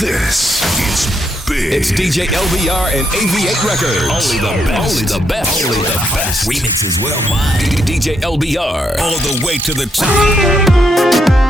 This is big. It's DJ LBR and AV8 Records. Only the best. Only the best. Only the best. Remixes worldwide. DJ LBR. All the way to the top.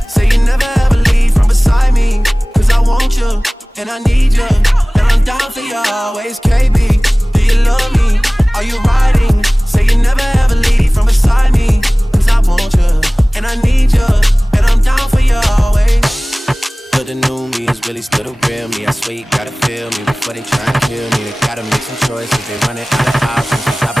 sweet, gotta feel me before they try and kill me. They gotta make some choices, they running out of options.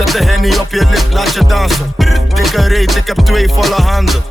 Zet de henny op je lip, laat je dansen. Dikke reet, ik heb twee volle handen.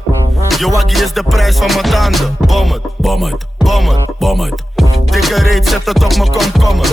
Joakie is de prijs van mijn tanden. Bom het, bom het, bom het, bom het. Dikke reet, zet het op mijn komkommer.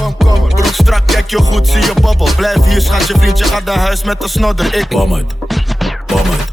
Broek strak, kijk je goed, zie je bobbel. Blijf hier, schat, je vriendje gaat naar huis met de snodder. Ik bom het, bom het,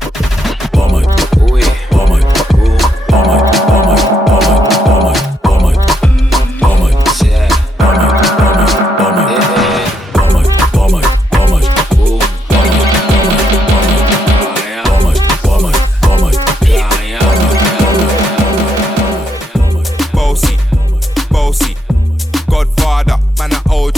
bom het, bom het, bom het, bom het.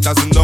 doesn't know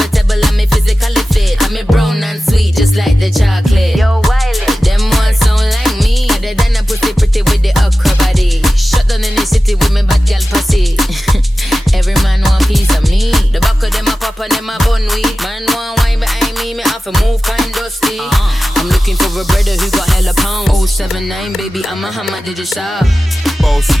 hammer, did? Bossy,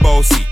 bossy,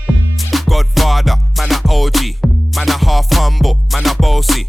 Godfather, man a OG, man a half humble, man a bossy.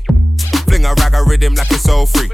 Fling a rag a rhythm like it's all free.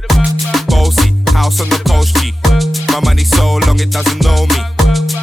Bossy, house on the coast G. My money so long it doesn't know me.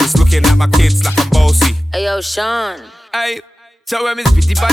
It's looking at my kids like I'm bossy. Hey yo, Sean. Hey. So when me spitty body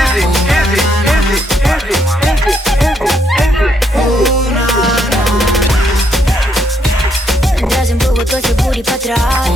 atrás.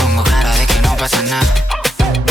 Pongo cara de que no pasa nada.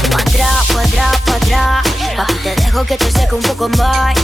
Pa' atrás, pa' atrás, pa' atrás. Papi, te dejo que te seque un poco más.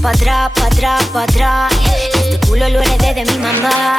Pa' atrás, pa' atrás, pa' atrás. Este culo lo heredé de mi mamá.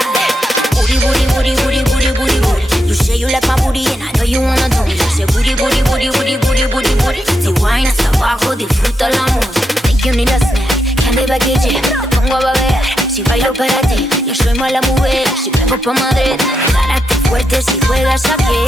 Booty, booty, booty, booty, booty, booty, booty. You say you like my booty and I know you wanna do me. Say booty, booty, booty, booty, booty, booty, booty. Si wine hasta abajo, disfruta el amor. Think you need a snack, candy baguette. Te pongo a babear, si bailo para ti. Yo soy mala mujer, si vengo pa' Madrid. Carácter fuerte si juegas aquí.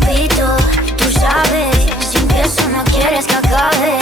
Papito, tú sabes, si empiezo no quieres que acabe.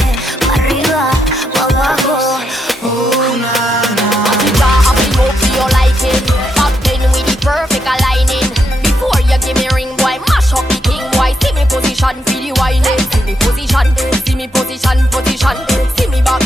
Pa' arriba, pa' abajo. Oh, na, na. Perfect aligning. Before you give me ring, boy, mash up the king, boy. See me position, feel the whining. See me position, see me position, position. See me back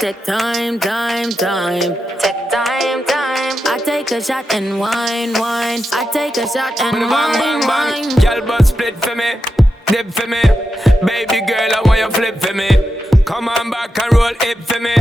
take time, time, time. Take time, time. I take a shot and wine, wine. I take a shot and Bang, wine, bang, bang. wine. Girl, but split for me. Dip for me. Baby girl, I want you flip for me. Come on back and roll it for me.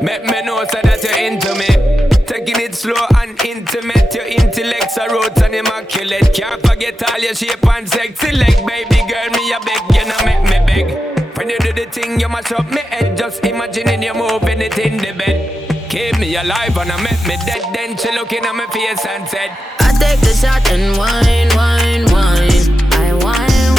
Make me know so that you're into me. Taking it slow and intimate. Your intellect's a roots and immaculate. Can't forget all your shape and sexy leg. Baby girl, me a beg, you know make me beg. When you do the thing, you mash up me head. Just imagining you moving it in the bed. Keep me alive and I make me dead. Then she looking at my face and said, I take the shot and wine, wine, wine. I wine,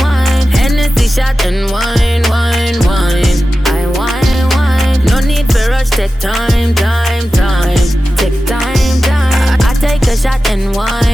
wine. Hennessy shot and wine, wine, wine. I wine, wine. No need for rush, take time, time, time. Take time, time. I, I take a shot and wine.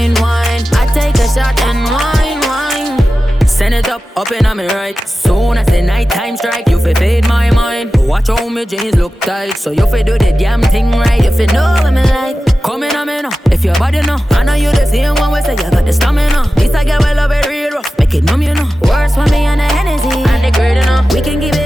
Up, up in on me right. Soon as the night time strike, you fi fade my mind. Watch how me jeans look tight, so you fi do the damn thing right. You fi know what me like. Come in on me now, if your body know. I know you the same one, we say you got the stamina. This I get well love it real rough, make it numb you know. Worse for me and the Hennessy, and the grade enough. We can give it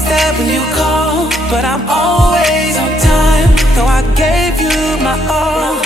always there when you call, but I'm always on time. Though I gave you my all.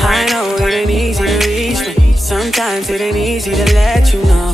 I know it ain't easy to reach me. Sometimes it ain't easy to let you know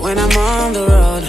when I'm on the road.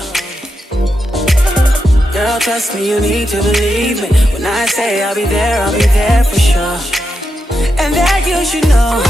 Girl, trust me, you need to believe me. When I say I'll be there, I'll be there for sure. And that you should know.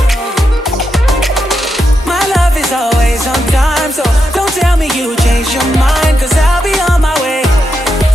My love is always on time, so tell me you changed your mind, cause I'll be on my way.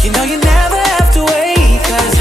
You know you never have to wait, cause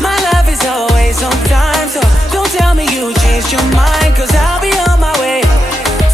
my love is always on time, so don't tell me you changed your mind, cause I'll be on my way.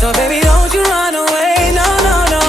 So baby, don't you run away, no, no, no.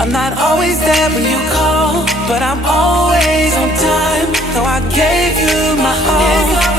I'm not always there when you call, but I'm always on time. So I gave you my all.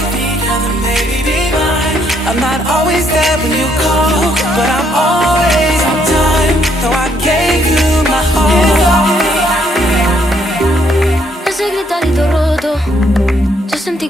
I'm not always there when you call, but I'm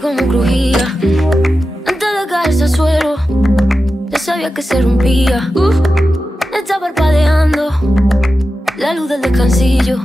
como crujía. Antes de caerse al suelo, ya sabía que se rompía. Uh, está parpadeando la luz del descansillo.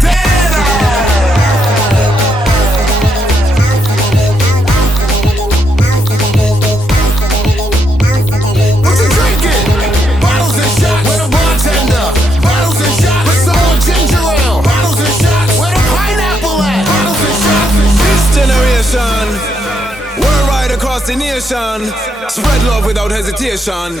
sensation.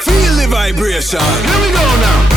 Feel the vibration. Here we go now.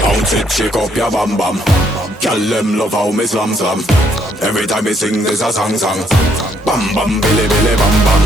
Bounce it, shake up your bam bam. Tell them love how me slam slam. Every time we sing, this a song song. Bam bam, billy billy bam bam.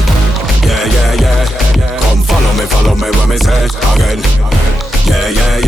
Yeah yeah yeah. Come follow me, follow me when we say again. Yeah, yeah,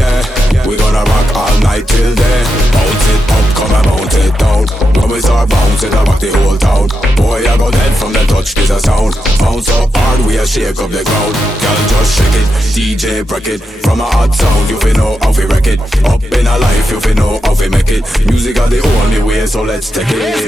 yeah. We gonna rock all night till then. Bounce it up, come and bounce it down. When we start bouncing, I rock the whole town. Boy, I go dead from the touch, this a sound. Bounce so hard, we a shake up the ground. Girl, just shake it, DJ break it. From a hot sound, you fi know how we wreck it. Up in our life, you fi know how we make it. Music are the only way, so let's take it. Let's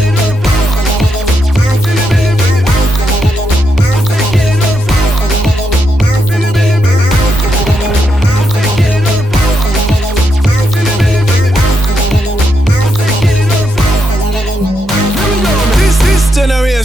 go.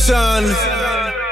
destination.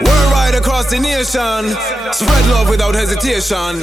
We're right across the nation. Spread love without hesitation.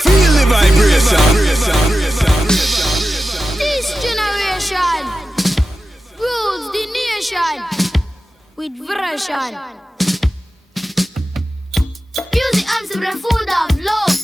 Feel the vibration. This generation rules the nation with version. Music, I'm the food of love.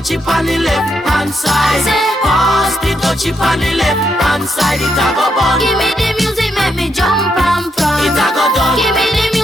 touch it on the left hand side. Pass the touch it on the left hand side. It a go bun. Give me the music, make me jump and fly. It a go done. Give me the music.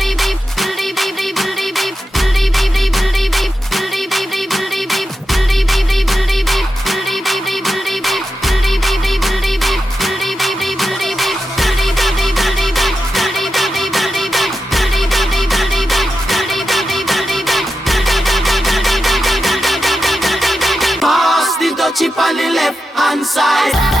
Dutchie on the left hand side.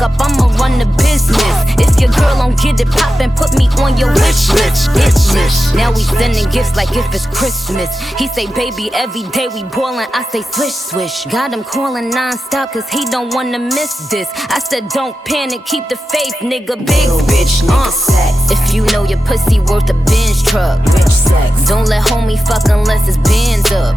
Fuck checkup, I'ma run the business. If your girl don't get it poppin', put me on your wish list. Bitch list. Now we sending gifts like if it's Christmas. He say, baby, every day we boilin', I say, swish, swish. Got him callin' non-stop, cause he don't wanna miss this. I said, don't panic, keep the faith, nigga. Big bitch, uh. If you know your pussy worth a Benz truck, rich sex. Don't let homie fuck unless it's bands up,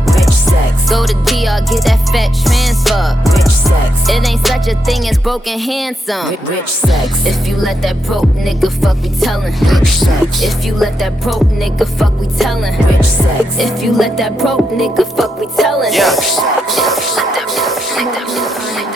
rich sex. Go to DR, get that fat transfer, rich sex. It ain't such a thing as broken handsome, rich sex. If you let that broke nigga fuck, we tellin', rich sex. If you let that broke nigga fuck, we tellin', rich sex. If you let that broke nigga fuck, we tellin', Yeah.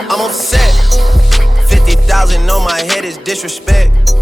I'm upset. 50,000 on my head is disrespect.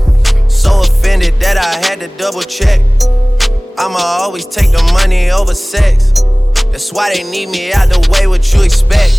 So offended that I had to double check. I'ma always take the money over sex. That's why they need me out the way, what you expect.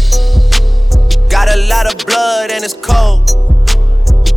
Got a lot of blood and it's cold.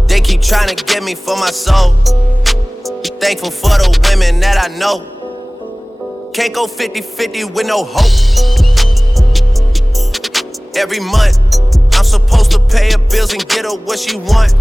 They keep trying to get me for my soul. Thankful for the women that I know. Can't go 50 50 with no hope. Every month, I'm supposed to pay her bills and get her what she want.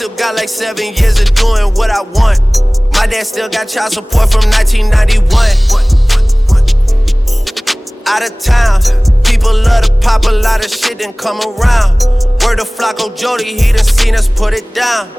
Still got like seven years of doing what I want. My dad still got child support from 1991. Out of town, people love to pop a lot of shit and come around. Word to Flocko Jody, he done seen us put it down.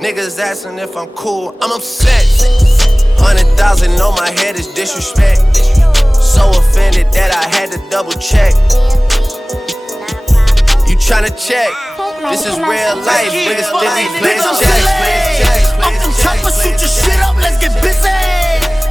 Niggas asking if I'm cool, I'm upset. Hundred thousand on my head is disrespect. So offended that I had to double check. You tryna check? This is real life, niggas think we playing checks. I'm from chopper, shoot your shit up, let's get busy.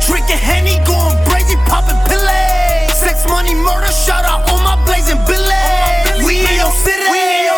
Drinking Henny, going crazy, popping pillay. Sex, money, murder, shout out all my blazing billy. We in your city.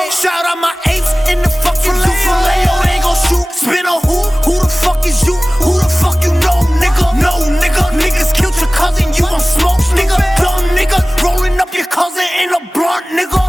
Shout out my apes in the fucking zoo filet. They gon' shoot. Spin on who? Who the fuck is you? Who the fuck you know, nigga? No, nigga. Niggas killed your cousin, you gon' smoke, nigga. Dumb nigga. Rolling up your cousin in a blunt, nigga.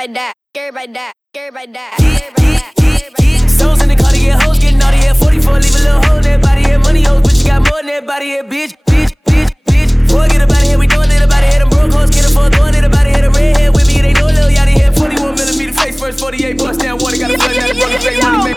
everybody die. Everybody die. Everybody die. Everybody die. Stones in the car to get hoes, getting naughty at 44, leave a little hole in that body, yeah, money hoes, but you got more than that body, yeah, bitch, bitch, bitch, bitch. Boy, get about it here, we doing it about it, here, them broke hoes, get it for throwing it about it, here, the redhead with me, they know little yachty head, 41 millimeter face first, 48 bust down water, got a flood down fucking face, money make.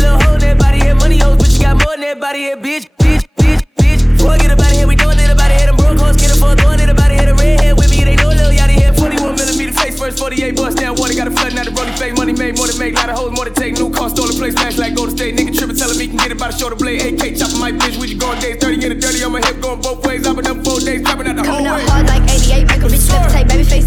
Little hole in that body, yeah, money hoes, but you got more than that body, yeah, bitch, bitch, bitch, bitch. Boy, get about it here, we doing it about it, here, them broke hoes, get it for throwing it about it, here, the redhead with me, they know a little yachty head, 41 millimeter face first, 48 bust down water, got a flood, now the rolling fake, money made, more than make, lot of hoes, more than take, new car, stolen place, smash like Golden State, nigga tripping, telling me can get it by the shoulder blade, AK chopping my bitch, we just going days, 30 in the dirty, on my hip, going both ways, I've been up four days, trapping out the whole Coming out way. hard like 88, make a bitch levitate. Baby face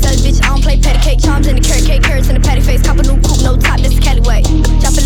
says, bitch, I don't play patty cake. Charms in the carrot cake, carrots in the patty face. Cop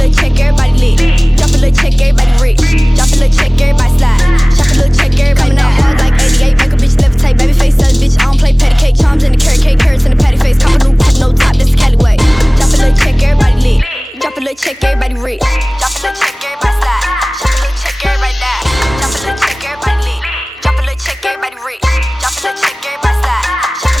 little check, everybody lit. Drop a little check, everybody rich. Drop a little check, everybody slide. Drop a little check, everybody Coming out hard like 88, make a bitch levitate. Baby face says, bitch, I don't play patty cake. Charms in the carrot cake, carrots in the patty face. Cop a new coupe, no top, this is Cali. Drop a little check, everybody lit. Drop a little check, everybody rich. Drop a little check, everybody slide. Drop a little check, everybody die. Drop a little check, everybody lit. Drop a little check, everybody rich. Drop a little check, everybody slide. Drop a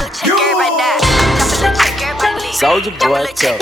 little check, everybody die. Drop a little check, everybody lit. Soldier boy, tell.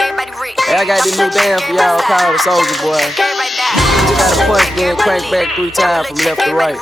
I got this new dance for y'all called the Soldier Boy. You gotta punch, then crank back three times from left to right.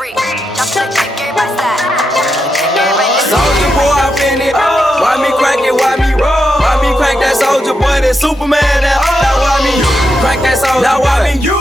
Soldier boy, I been it. Why me crank it? Why me roll? Why me crank that soldier boy? That Superman, that now why me crank that soul. Now I mean you,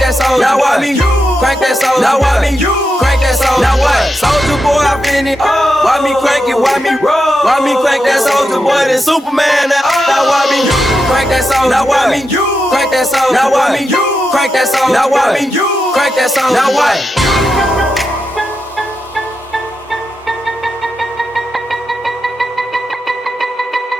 that soul. Now I mean you, crank that soul. Now I mean you, crank that soul. Now what? Soldier boy, I finna. Why me crank it? Why me roll? Why me crank that soldier boy? Then Superman. Now, now I mean you, crank that soul. Now I mean you, crank that soul. Now I mean you, crank that soul. Now I mean you, crank that soul. Now what?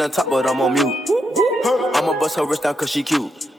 On top, but I'm on mute. I'ma bust her wrist down cause she cute.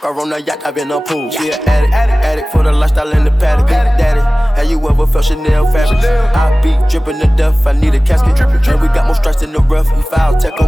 Car on the yacht, I've been a pool. She an addict, addict for the lifestyle in the paddock. Daddy, have you ever felt Chanel fabric? I be dripping to death, I need a casket. And we got more strikes in the rough, we foul tech 'em.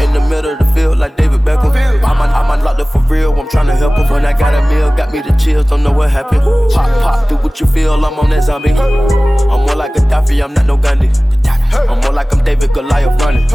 In the middle of the field, like David Beckham. I'm, on, I'm unlocked up for real, I'm tryna help him. When I got a meal, got me the chills, don't know what happened. Pop, pop, do what you feel, I'm on that zombie. I'm more like a Gaddafi, I'm not no Gandhi. I'm more like I'm David Goliath running.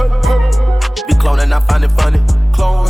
Be cloning, I find it funny. Clone.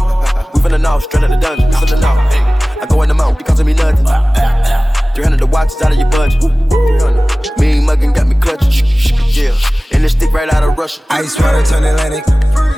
We finna know, straight out the dungeon. Finna know. I go in the mouth, it costing me nothing. 300 the watch is out of your budget. 300. Mean muggin' got me clutching. Yeah. And this stick right out of Russia. Ice water turn Atlantic.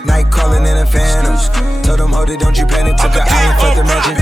Night calling in a phantom. Told them, hold it, don't you panic. Took an island, felt the mansion.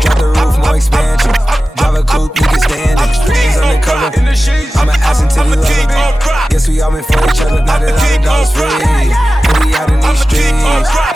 Drop the roof, more expansion. Drive a coupe, you can stand it. He's undercover. I'm an ass and titty lover. Guess we all meant for each other. Now that all the dogs free. And we out in these streets.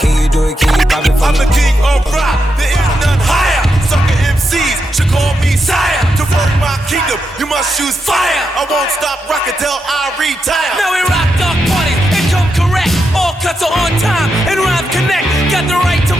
Can you do it? Can you pop it for I'm me? the king of rock, there is none higher. Sucker MCs should call me sire. To work my kingdom, you must choose fire. I won't stop rocking till I retire. Now we rock dark parties and come correct. All cuts are on time and rhymes connect. Got the right to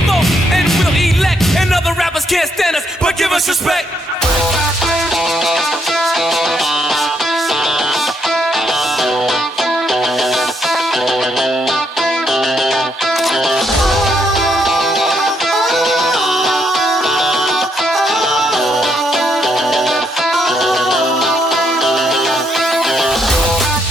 other rappers can't stand us, but give us respect.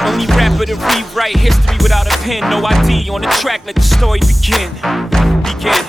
Only rapper to rewrite history without a pen, no ID on the track. Let the story begin, begin,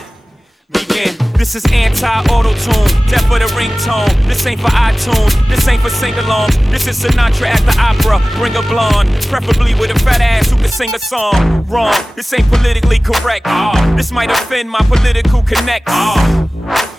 begin. This is anti-auto tune, death for the ringtone. This ain't for iTunes, this ain't for sing-alongs. This is Sinatra at the opera. Bring a blonde, preferably with a fat ass who can sing a song. Wrong, this ain't politically correct. Ah, this might offend my political connects. Ah.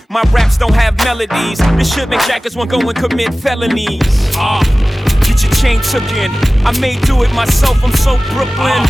My raps don't have melodies. This should make jackers want go and commit felonies. Ah, get your chain took in. I may do it myself. I'm so Brooklyn.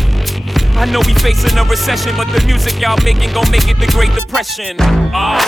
I know we facing a recession, but the music y'all making gon' make it the Great Depression. Ah,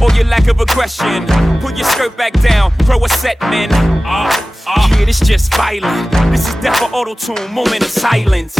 or your lack of aggression. Put your skirt back down, throw a set, man. Ah, ah. Yeah, this just violent. This is death for auto tune. Moment of silence.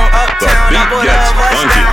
From uptown, I pull up bust down.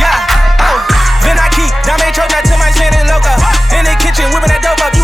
Yeah, oh. Then I keep Dame Troja to my Spanish loca. In the kitchen, whipping that dope up,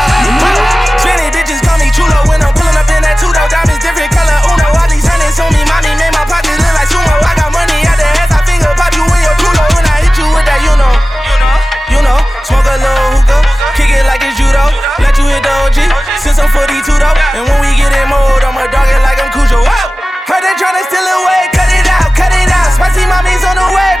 And when we get in mode, I'ma dog it like I'm Cujo. Whoa! Heard they tryna steal away, cut it out, cut it out. Spicy mommy's on the way.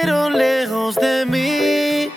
pero lejos de mí.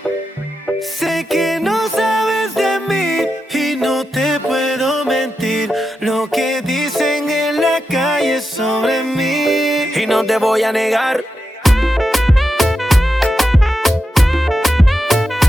Sé que no sabes de mí y no te puedo mentir. Lo que dicen en la calle sobre mí. Y no te voy a negar.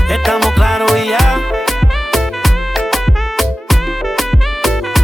Estamos claros y ya.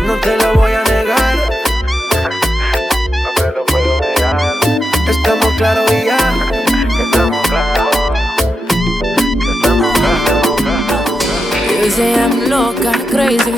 No te lo voy a say I'm loca, crazy.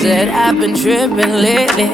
Said I've been tripping lately.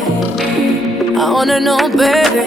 I wanna know, baby,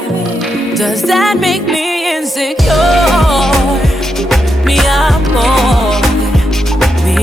does that make me insecure? Me, amor. Me,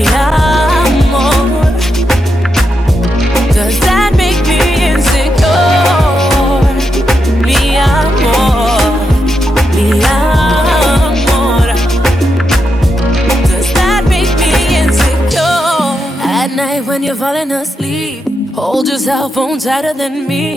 Does that night when you're falling asleep. Hold your cell phone tighter than me.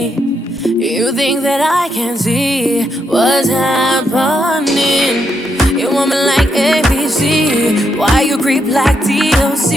You think that I can see what's happening? You want me like ABC? Why you creep like DOC?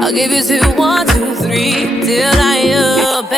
I'll give you two, one, two, three, till I up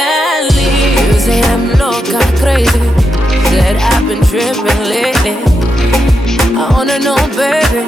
Leave. You say I'm loca, crazy. Said I've been tripping lately. I wanna know, baby,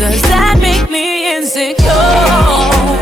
does that make me insecure?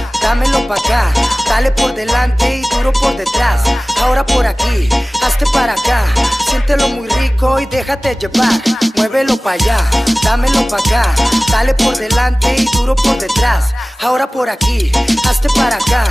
dámelo pa' acá. Dale por delante y duro por detrás. Ahora por aquí, hazte para acá. Siéntelo muy rico y déjate llevar. Muévelo pa' allá, dámelo pa' acá. Dale por delante y duro por detrás. Ahora por aquí, hazte para acá.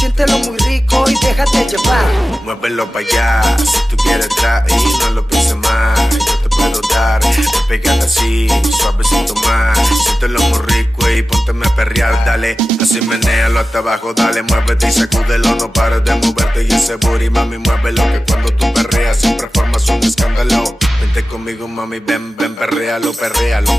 Siéntelo muy rico y déjate llevar. Muévelo pa' allá, si tú quieres traer y no lo pienses más. Yo te puedo dar, pégate así, suavecito más. Siéntelo muy rico y pónteme a perrear. Dale, así menéalo hasta abajo, dale, muévete y sacúdelo, no pares de moverte y ese booty, mami, muévelo, que cuando tú perreas siempre formas un escándalo. Vente conmigo, mami, ven, ven, perréalo, perréalo,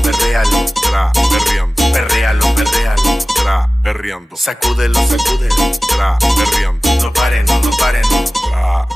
perréalo. Tra, perreando. Perréalo, perréalo. Tra, perreando. Sacúdelo, sacúdelo. Tra, perreando. No paren, no, no paren. Tra.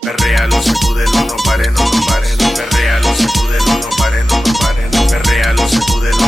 Perréalo, sacúdelo, no paren, no, no paren. Perréalo, sacúdelo, no paren, no, no paren. Perréalo, sacúdelo.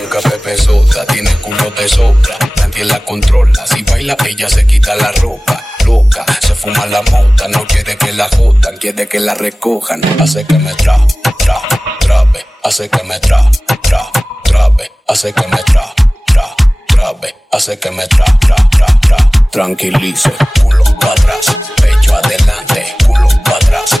boca, Pepe Soda. Tiene culo de sobra, nadie la controla. Si baila, ella se quita la ropa. Loca, se fuma la mota, no quiere que la jodan, quiere que la recojan. Hace que me tra, tra, trabe. Hace que me tra, tra, trabe. Hace que me tra, tra, trabe. Hace que me tra, tra, tra, tra. Tranquilice, culo para atrás, pecho adelante, culo para atrás,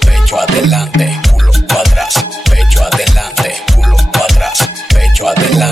pecho adelante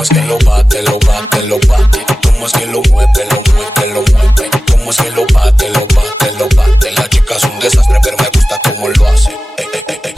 es que lo bate, lo bate, lo bate? ¿Cómo es que lo mueve, lo mueve, lo mueve? ¿Cómo es que lo bate, lo bate, lo bate? La chica es un desastre, pero me gusta cómo lo hace. Eh, eh, eh, eh.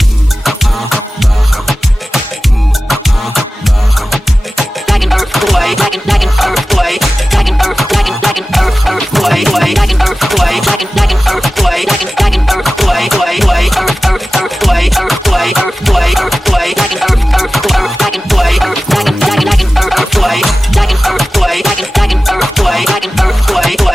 earthquake, like an earthquake, like an earthquake, like an earthquake, like an earthquake, like an earthquake.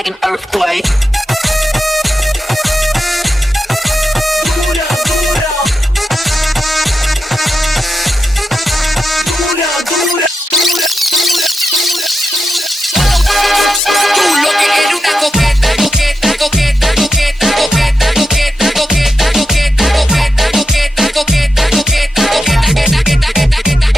like an earthquake.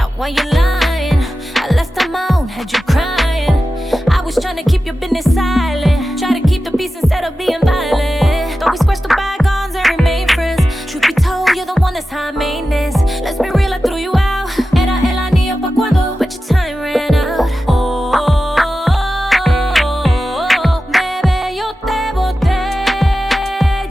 Out while you lying. I left on my out, had you crying. I was trying to keep your business silent. Try to keep the peace instead of being violent.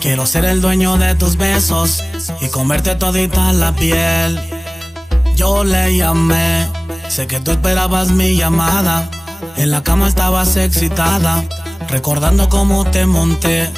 Quiero ser el dueño de tus besos y comerte todita la piel. Yo le llamé, sé que tú esperabas mi llamada. En la cama estabas excitada, recordando cómo te monté.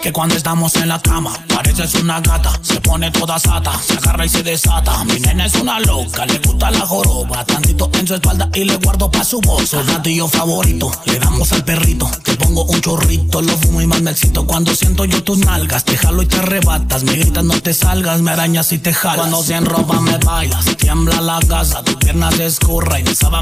Que cuando estamos en la cama, pareces una gata, se pone toda sata, se agarra y se desata. Mi nena es una loca, le gusta la joroba, tantito en su espalda y le guardo pa' su bolsa. Su gatillo favorito, le damos al perrito, te pongo un chorrito, lo fumo y más me excito. Cuando siento yo tus nalgas, te jalo y te arrebatas, me gritas no te salgas, me arañas y te jalas. Cuando se enropa me bailas, tiembla la casa, tu pierna se escurra y me sabe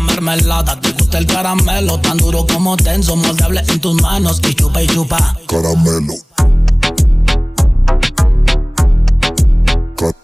mermelada. Te gusta el caramelo, tan duro como tenso, moldeable en tus manos y chupa y chupa. Caramelo.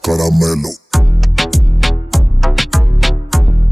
Caramelo.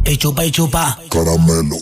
Y chupa y chupa. Caramelo.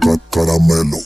Ca- caramelo.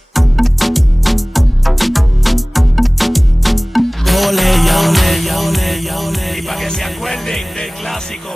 Ole, ya, ole, ya, ole, ya, ole. Y para que se acuerden del clásico.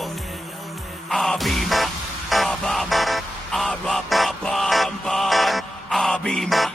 Abima, Abama, Arapapam, pam. Abima,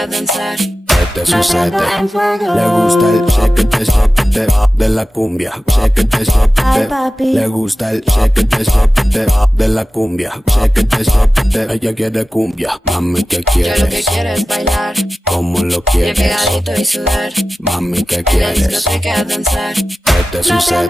a danzar. ¿Qué te sucede? Le gusta el shake it, shake de la cumbia. Shake it, shake. Le gusta el shake it, shake de la cumbia. Shake it, shake. Ella quiere cumbia. Mami, ¿qué Yo lo que quieres? quiero es bailar, ¿Cómo lo quieres? pegadito y sudar. Mami, ¿qué En la quieres? discoteca a danzar. ¿Qué te sucede?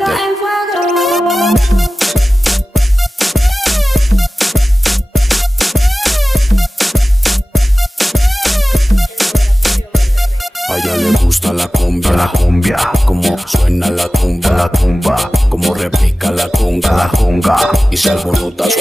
Cumbia, la cumbia, como suena la tumba, la tumba, como repica la conga, la conga, y se alborota su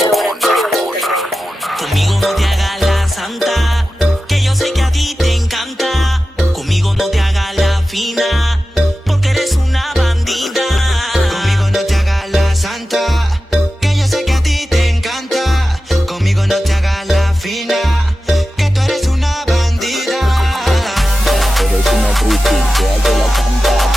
Conmigo no te hagas la santa,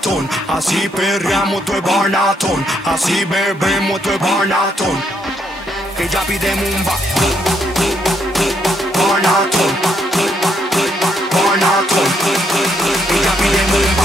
barnatón, así perreamos tu barnatón, así bebemos tu barnatón. Ella pide mumba. Barnatón, barnatón. Ella pide mumba.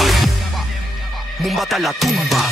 Mumba hasta la tumba.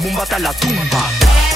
Mumba hasta la tumba.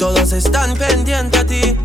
Todos están pendientes a ti,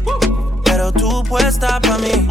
pero tú puesta pa' mí.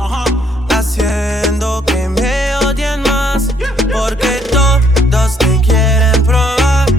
Haciendo que me odien más, porque todos te quieren probar.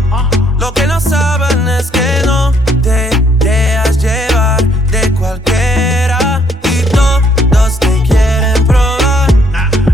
Lo que no saben es que no te dejas llevar de cualquiera. Y todos te quieren probar.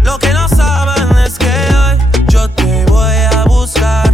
Lo que no saben es que hoy yo te voy a buscar.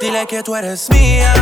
Dile que tú eres mía,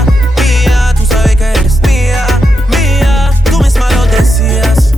decías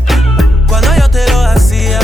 cuando yo te lo hacía.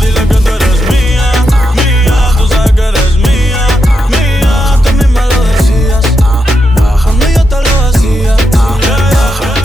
dile que tú eres mía, mía, tú sabes que eres mía, mía. Tú misma lo decías cuando yo te lo hacía.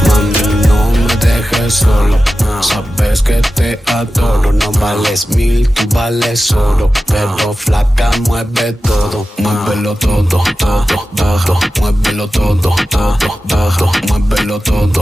Mami, no me dejes solo. Sabes que te adoro. No vales mil, tú vales oro. Pero flaca, mueve todo. Muévelo todo, todo, todo. Muévelo todo, todo, todo. Muévelo todo,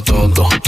todo.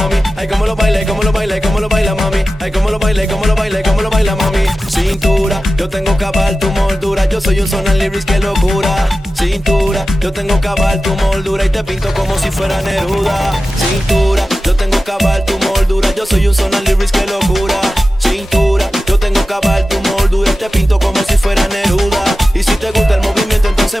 Ay, cómo lo baila, cómo lo baila, cómo lo baila, mami. Ay, cómo lo baila, cómo lo baila, cómo lo baila, mami. Cintura, yo tengo cabal tu moldura. Yo soy un sonar lyrics, que locura. Cintura, yo tengo cabal tu moldura y te pinto como si fuera Neruda. Cintura, yo tengo cabal tu moldura. Yo soy un sonar lyrics, que locura. Cintura, yo tengo cabal tu moldura y te pinto como si fuera Neruda. Y si te gusta el movimiento, entonces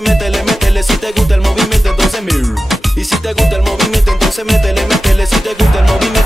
métele, métele. Si te gusta el movimiento, entonces mir. Y si te gusta el movimiento, entonces métele, métele. Si te gusta el movimiento,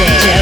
DJ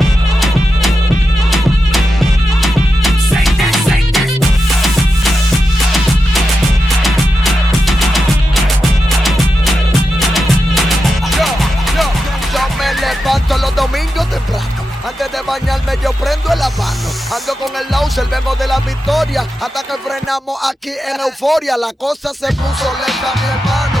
euforia. La cosa se puso lenta, mi hermano.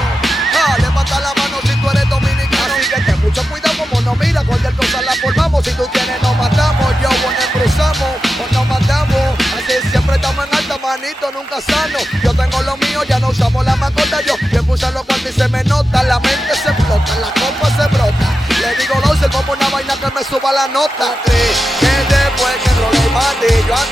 Ah, levanta la mano si tú eres dominicano. Así que ten mucho cuidado como no mira. Cualquier cosa la formamos. Si tú tienes, nos matamos. Yo, bueno, cruzamos o nos matamos. Así siempre estamos en alta manito, nunca sano. Yo tengo lo mío, ya no usamos la mascota. Yo bien puse los cuartos y se me nota. La mente se explota, la copa se brota. Le digo, no, se como una vaina que me suba la nota. ¿Crees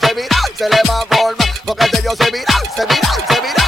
Se vira, se le va a formar. Porque si yo se vira, se vira, se vira.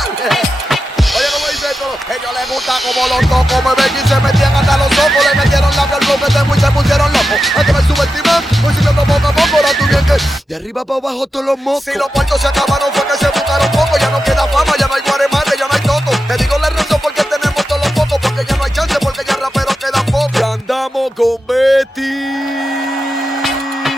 Oye, como dice esto, ellos les gusta como los tocos me ven y se metían hasta los ojos, le metieron la piel bloque de y se pusieron locos. Antes me subestiman, voy subiendo poco a poco, ahora tú bien que de arriba para abajo todos los mocos. Si los puertos se acabaron fue que se buscaron poco, ya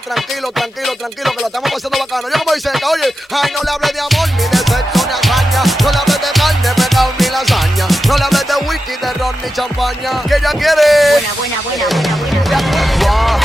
Tranquilo. tranquilo, tranquilo, que lo estamos pasando bacano. Yo como dice oye, ay, no le hables de amor, ni de sexo, ni hazaña. No le hables de carne, pegado, ni lasaña. No le hables de whisky, de ron, ni champaña. Que ella quiere. Buena, buena, buena, buena, buena.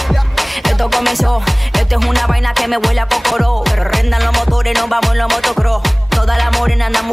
Esto comenzó, esto es una vaina que me huele a cocoró. Pero rendan los motores, nos vamos en los motocross.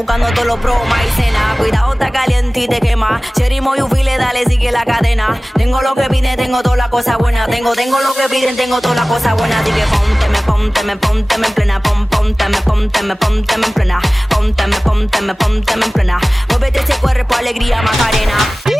Buscando todos los pros. Maicena, cuidado, está caliente y te quema. Cherry Moyufile, dale, sigue la cadena. Tengo lo que piden, tengo toda la cosa buena. Tengo, tengo lo que piden, tengo toda la cosa buena. Así que ponte, me ponte, me ponte, me en plena. Pon, ponte, me ponte, me ponte, me en plena. Ponte, me ponte, me ponte, me en plena. Muévete ese cuerpo, alegría, Macarena.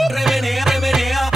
Remenea, remenea.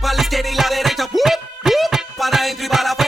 Para la izquierda y la derecha. Para adentro y para afuera.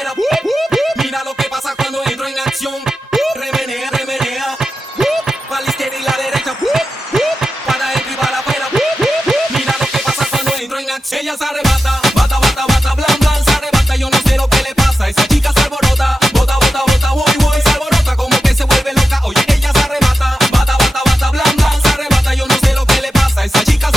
Ella se arrebata.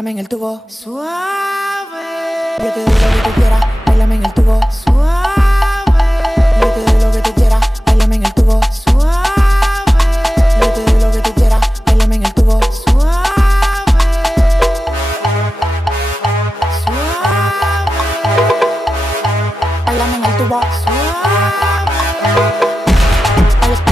Bailame en el tubo. Suave. Yo te doy lo que tú quieras,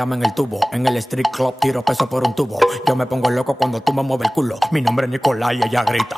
en el tubo. En el street club tiro peso por un tubo. Yo me pongo loco cuando tú me mueves el culo. Mi nombre es Nicolás y ella grita.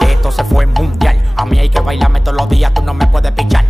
Esto se fue mundial. A mí hay que bailarme todos los días, tú no me puedes pichar.